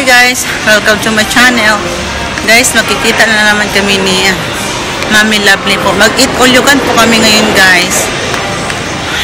Hi guys, welcome to my channel. Guys, makikita na naman kami ni Mami Lovely po. Mag-eat can po kami ngayon guys.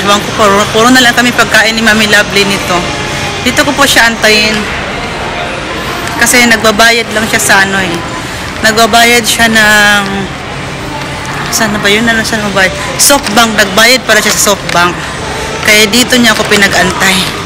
Ewan ko, puro, puro na lang kami pagkain ni Mami Lovely nito. Dito ko po siya antayin. Kasi nagbabayad lang siya sa ano eh. Nagbabayad siya ng... Saan na ba yun? Ano saan mabayad? Softbank. Nagbayad para siya sa softbank. Kaya dito niya ako pinag-antay.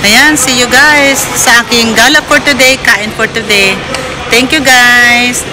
Ayan, see you guys sa aking gala for today, kain for today. Thank you guys.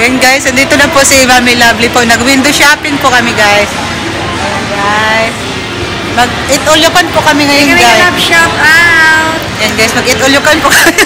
Ayan guys, andito na po si Mami Lovely po. Nag-window shopping po kami guys. Ayan guys. Mag-eat all you can po kami ngayon guys. out! Ayan guys, mag-eat all you can po kami.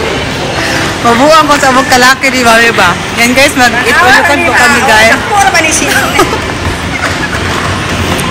Mabuang ko sa mga kalaki ni Mami ba? Ayan guys, mag-eat all you can po kami guys. Puro ba ni?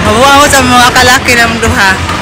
Mabuha ko sa mga kalaki ng duha.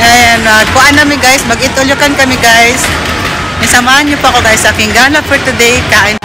And uh, kuhaan namin guys, can kami guys. Isamahan niyo pa ako guys sa aking gala for today. Kain.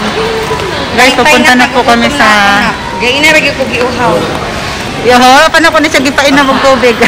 Guys, papunta na po kami sa... Gay na rin ko giuhaw. Yoho, paano ko na siya gipain na mong tubig?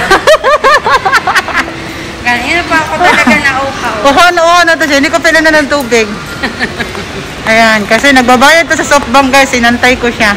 Ganina pa ako talaga na uhaw. Oo, no, no, to siya. Hindi ko pila na ng tubig. Ayan, kasi nagbabayad to sa softbank guys. Inantay ko siya.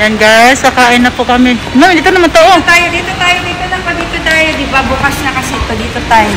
Ayan guys, kakain na po kami. No, dito naman to. Oh. Dito tayo, dito tayo, dito lang pa dito tayo. Di ba bukas na kasi ito, dito tayo.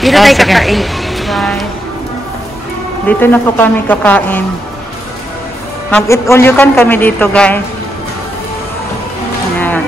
Dito Oh, tayo sige. kakain. Guys, dito na po kami kakain. Mag-eat all you can kami dito, guys. Ayan.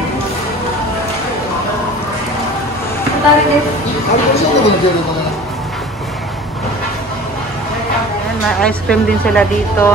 Ayan, may ice cream din sila dito.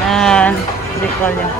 Ayan. Hindi ko alam.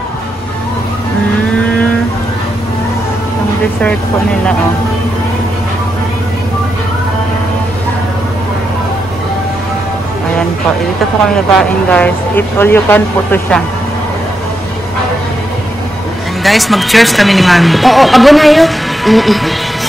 Mm. Yung dessert po nila, oh. Ayan po. Dito po kami nakain guys. Eat all you can po to siya. And guys, mag-cheers kami ni Mami. Oo, abo na yun.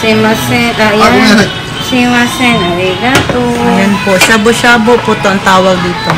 Simasen, ayan. Simasen, arigato. Ayan po. Shabu-shabu po to ang tawag dito.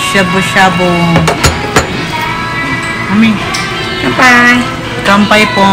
Shabu-shabu. Mami, Kapay. Kampay po.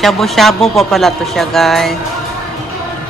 Shabu-shabu po pala to siya guys.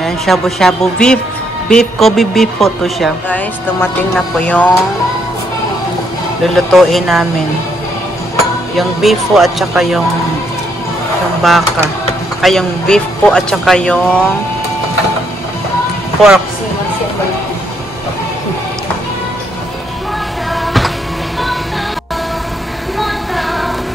Ayan, shabu-shabu beef. Beef, Kobe beef po to siya. Guys, dumating na po yung lulutuin namin. Yung beef po at saka yung yung baka. Ay, yung beef po at saka yung pork.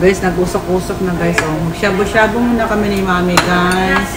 Guys, nag-usok-usok na guys. Oh. Magshabu-shabu muna kami ni mami guys.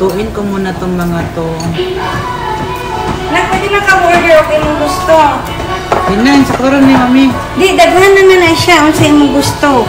Tuin ko muna tong mga to. Na, pwede na ka-order okay mo gusto. Yun na, sakto rin ni mami. Di, daghan na na na siya. Kung sa'yo mo gusto.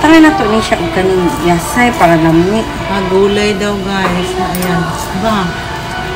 Tara na to ni siya kung kaning yasay para lamni. Ah, gulay daw guys. Ayan. Ba?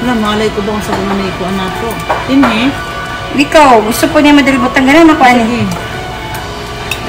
Wala, malay ko ba kung sa kumanay ko na to. Ini. Ikaw, gusto po niya madalibutang ganan ako ano.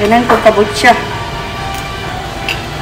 Ganan ko kabut siya.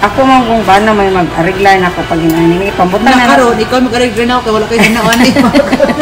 Ako man kung ba na may mag-ariglan ako pag inani. May pambutan na Nakaroon, ikaw mag-arigre na ako kaya wala kayo ginawan eh.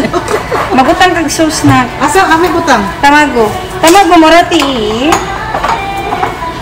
Magutang kag sauce na. Asa, kami butang. Tamago. Tamago morati.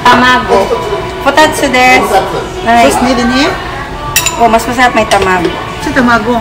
Tamago. Potatsu des. Sus, ni din eh. oh, mas masarap may tamago. Sa tamago.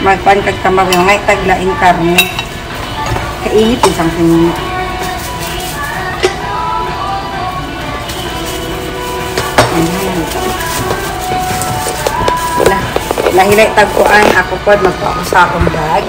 Magpan kag tamago. May taglaing karne. Kainit isang sinunod. Wala. Lahilay tagpuan ako pod magpa ako sa akong bag.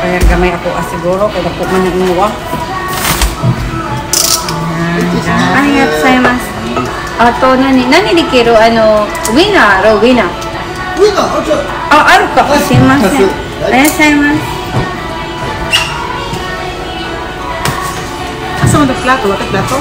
Kaya gamay ako asiguro kaya dako man ang imuwa. Ayat saymas. Ato nani nani ni kiro ano wina ro wina. Wina, ocho. Oh, aru ka simasen. Ayat saymas. Asa mo plato? Wata plato?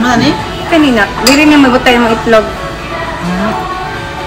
Mana ni? Kanina, diri nga mabutay mo itlog.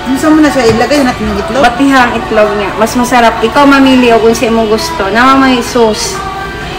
Gusto mo na siya ilagay natin yung itlog? Batihang itlog niya. Mas masarap. Ikaw mamili o kung sa imong gusto. Nama may sauce.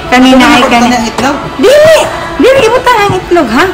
Kanina ay Ito kanina. ng itlog? Dili! Dili, ibutang ang itlog, ha?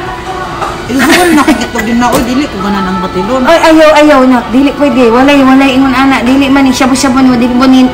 Ilhawan na kay itlog din na oy dili ko ganan ang batilon. Ay, ayaw, ayaw na. Dili pwede. Walay, walay ingon anak. Dili man shabu-shabu mo. Dili mo ni...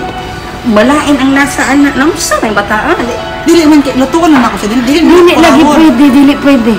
Balain ang lasa anak. Lamsa na yung bataan. Di- Dili man kay lutuan na ako sa dili dili. Dili lagi pwede. Dili pwede.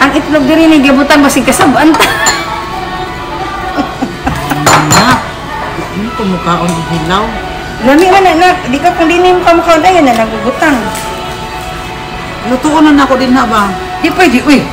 Ang itlog diri ni gabutan basig kasabaan ta. Na. Ano ko mukhaon hilaw? Lami man anak. Di ka kung dinin mo kamukha dayan na nagugutang. Lutuan na ako din na ba? Di pwede. Uy.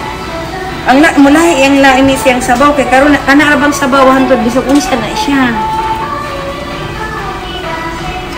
Ang la, mulahi ang lain siyang sabaw kay karon na kana rabang sabaw hantod bisog unsa na siya.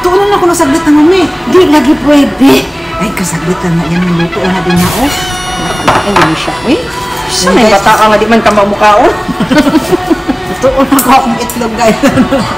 Tuon na ako na saglit na mami. Di lagi pwede. Ay kasaglit na yan ang lutuan na din na oh. Ay, hindi siya. Uy, siya may bata ka nga di man ka mamukhaon. Lutuan na ako akong itlog guys.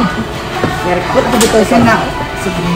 Yarkot Ito dito siya na. Sige.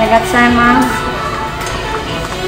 Nagatsama.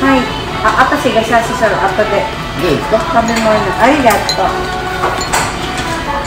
Hi. Ah, ata siga siya si Sir Ato de. Dito. Sabi mo na. Ay, gato.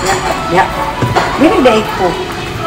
Ya, ya. Dili de ko.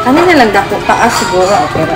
Kanina lang dako taas siguro. ah, Pero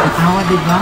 Awa di ba?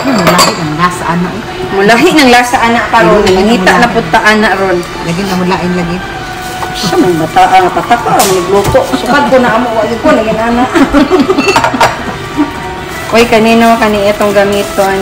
Ano lagi ang lasa ana eh. mulahi ng lasa anak karon. Ay, Nangita mulahi. na pud ta anak ron. Lagi na mulain lagi. Siya may bata ang pataka. Nagluto. Sukad ko na amo. Wali ko. Lagi na anak. Uy, kanino kani itong gamiton?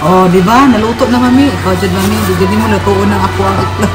Oh, di ba? Naluto na mami. Ikaw dyan mami. Di dyan mo lutuon ng ako ang itlog.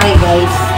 Ay, guys.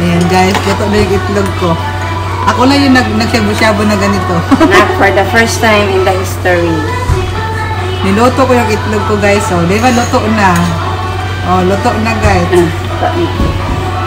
Ayan guys, luto na yung itlog ko. Ako lang yung nag nagsyabo-syabo na ganito. Not for the first time in the history. Niluto ko yung itlog ko guys. Oh, di ba luto na? Oh, luto na guys.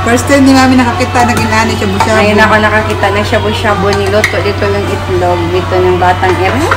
First time ni mami nakakita na ginani syabo-syabo. Ngayon ako nakakita ng shabu-shabu niluto dito yung itlog dito ng batang ere.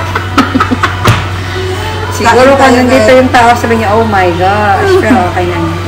Siguro kung nandito yung tao, sabi niya, oh my gosh, pero okay na niya.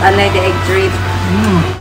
Anay the egg drip. Mm.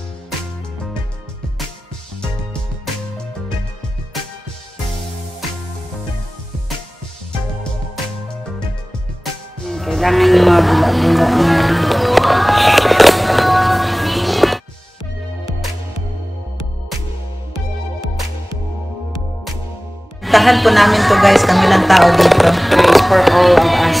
Tahan po namin to guys, kami lang tao dito. Guys, for all of us.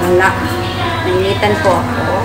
Wala. Nainitan po ako.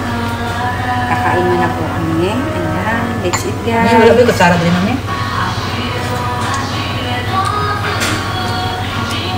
Kakain mo na po kami. Ayan, let's eat Ay, wala guys. ba kutsara din mami?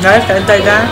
Guys, kain tayo guys.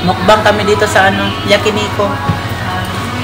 Mukbang kami dito sa ano, Yakiniko.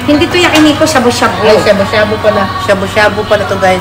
Hindi to yakiniko, shabu-shabu. Ay, shabu-shabu pala. Shabu-shabu pala to guys.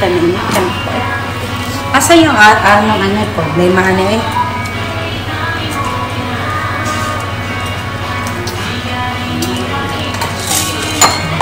Initan na initan po. Asa yung ano problema ano eh?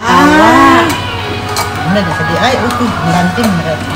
Ah! Ano na sa di ay, okay, muranting,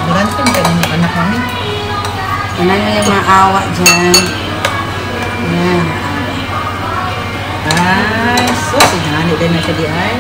muranting kayo ng anak kami. Ano na yung maawa dyan? Yan. Ay, so, sinani din na siya di ay.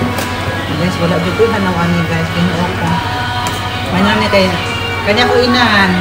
Guys, wala dito hanaw ani guys, ginoo ko. Manyan ni kay kanya ko inahan.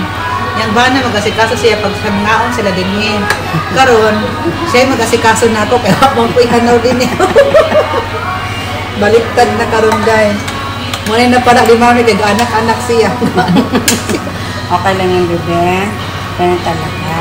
Yang bana magasikaso siya pag sangaon sila din ni. Karon, siya magasikaso na ako kaya mo ko ihanaw din niya. Baliktad na karon guys. Muna na para di mami kay anak-anak siya. Okay lang yung bebe. Ganun talaga.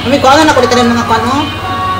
Mami, kuha na ako dito ng mga kano.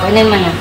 Kunin mo na.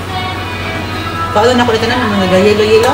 Kuha na ako dito ng mga gayelo-yelo.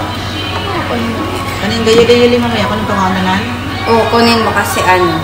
Kaning gayelo-yelo mamaya ako nang Oo, kunin mo kasi ano.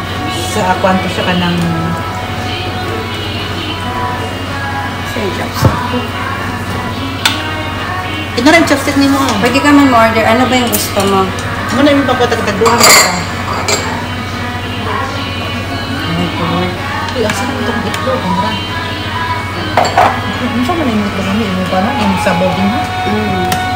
sa kwanto siya ka ng Sa yung chopstick. ito na rin chopstick ni mo Pwede ka man order. Ano ba yung gusto mo? mo na yung pagkatagtaguhan mo ka uy asa na itong itlog kumra ano sa man yung itlog kami imo pa na yung sabaw din ha Mm.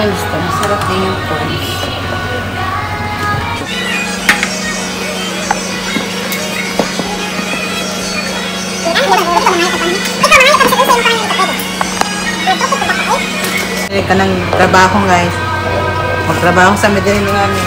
Points to. Masarap din yung points. eh kanang trabaho guys magtrabaho sa medalin ni mami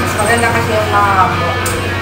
Mas maganda kasi yung nakakabo.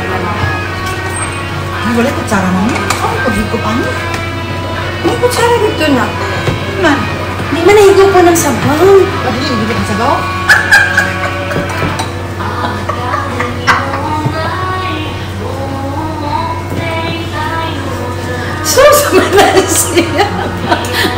Ano ay wala ko tsara mami ako pag-higop ang May kutsara dito na. man Hindi man nahigo po ng sabaw. Pwede yung bibig ng sabaw? So, sa Malaysia.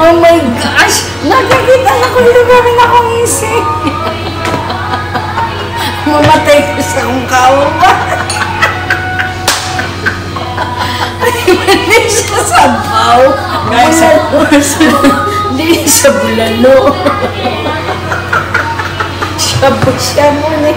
oh my gosh! Nakikita na ko yung gawin akong isip. Mamatay ko sa kong kawa. Ay, mali siya sabaw. Guys, Hindi siya bulalo. Shabu-shabu na.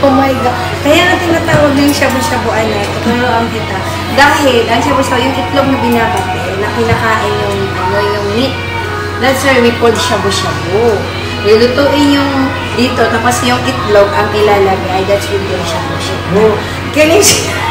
Oh my God. Kaya nga tinatawag na yung shabu-shabu ano, tuturuan kita. Dahil, ang shabu-shabu, yung itlog na binabate, na kinakain yung, ano, yung meat. That's why we call shabu-shabu. Lulutuin yung dito, tapos yung itlog ang ilalagay. That's with yung shabu-shabu. Kaya siya.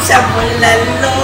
Sa bulalo.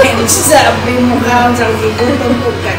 Kaya sabi mo ka, sa gigutom ko ka.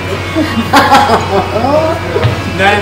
Girl,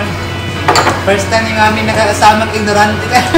first time ni mami nakakasama ignorante ka.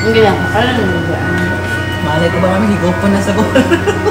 Hindi lang, akala mo ba? Malay ko ba mami, higopon na sa bowl.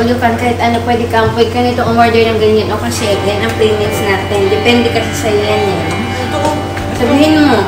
o you can kahit ano pwede kang pwede ka nito umorder ng ganyan o kasi ganyan ang plain natin. Depende kasi sa yan eh. yan. Oh. Sabihin mo,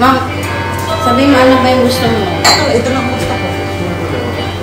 ma'am, sabihin mo ano ba yung gusto mo? Ito, ito lang gusto ko.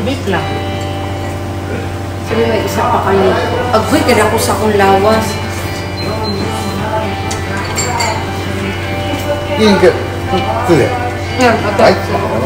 Beef lang. Sabihin mo, isa pa kami. Agoy, kada ko sa akong lawas. Ingat. Ito yan. Yan, ito.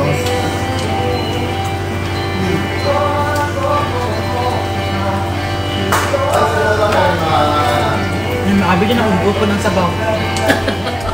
May maabili na akong higopon ng sabaw.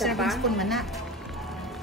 Isa serving pa? spoon man na.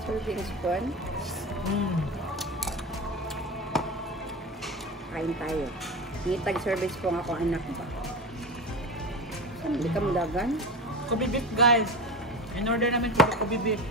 Serving spoon. Mm. Kain tayo. Ngitag service po nga akong anak ba? Saan? Hindi ka mulagan? Kobe beef, guys. In order namin po Kobe beef.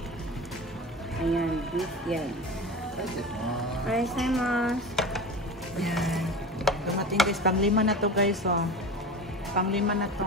Ayan, beef yan. Ayos na mas. Yan. Dumating guys, panglima na to guys, oh. Panglima na to.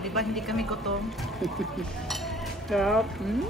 Di ba hindi kami gutom? Sarap. Mm.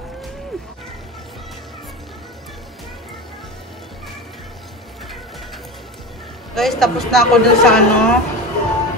Guys, tapos na ako dun sa ano.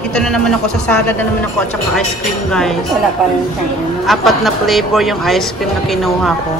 Ito na naman ako sa salad na naman ako at saka ice cream guys. Wala pa rin ano. Apat na flavor yung ice cream na kinuha ko.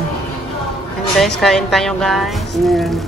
And guys, kain tayo guys. Meron.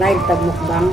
Live tag mukbang.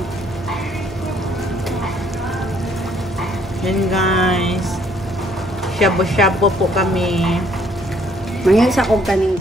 Yan guys. Shabu-shabu po kami. Mayan sa kong kaning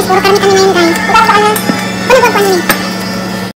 guys, puro karami kami ngayon guys. Ito ako ano. Ano ba pa